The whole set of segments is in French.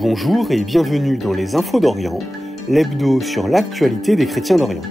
Bonjour et bienvenue dans les Infos d'Orient, l'hebdo sur l'actualité des chrétiens d'Orient.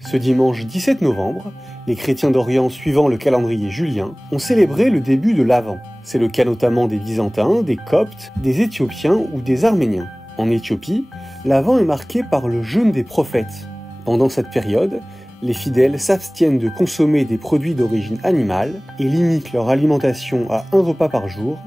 Ce dimanche 17 novembre, les chrétiens d'Orient suivant le calendrier julien ont célébré le début de l'Avent. C'est le cas notamment des Byzantins, des Coptes, des Éthiopiens ou des Arméniens. En Éthiopie, l'Avent est marqué par le jeûne des prophètes. Pendant cette période, les fidèles s'abstiennent de consommer des produits d'origine animale et limitent leur alimentation à un repas par jour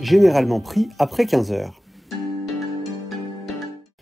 généralement pris après 15 heures.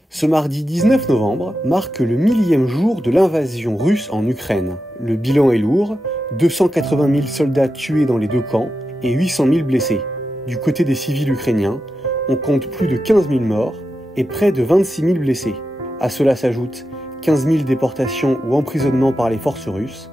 Ce mardi 19 novembre marque le millième jour de l'invasion russe en Ukraine. Le bilan est lourd, 280 000 soldats tués dans les deux camps et 800 000 blessés. Du côté des civils ukrainiens, on compte plus de 15 000 morts et près de 26 000 blessés. À cela s'ajoutent 15 000 déportations ou emprisonnements par les forces russes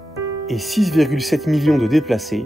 et 6,7 millions de déplacés,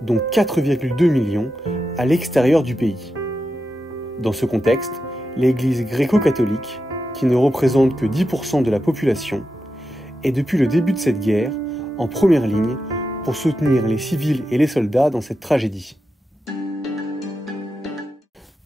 dont 4,2 millions à l'extérieur du pays. Dans ce contexte, l'Église gréco-catholique, qui ne représente que 10% de la population, est depuis le début de cette guerre en première ligne pour soutenir les civils et les soldats dans cette tragédie.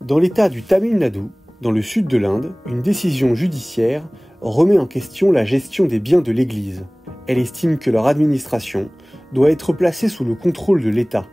Dans l'état du Tamil Nadu, dans le sud de l'Inde, une décision judiciaire remet en question la gestion des biens de l'Église. Elle estime que leur administration doit être placée sous le contrôle de l'État.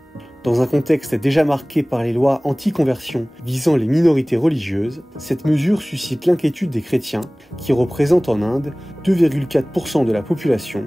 Dans un contexte déjà marqué par les lois anti-conversion visant les minorités religieuses, cette mesure suscite l'inquiétude des chrétiens, qui représentent en Inde 2,4% de la population,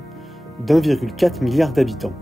d'1,4 milliard d'habitants.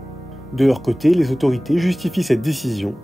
De leur côté, les autorités justifient cette décision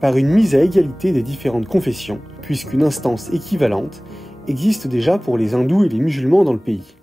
par une mise à égalité des différentes confessions, puisqu'une instance équivalente existe déjà pour les hindous et les musulmans dans le pays.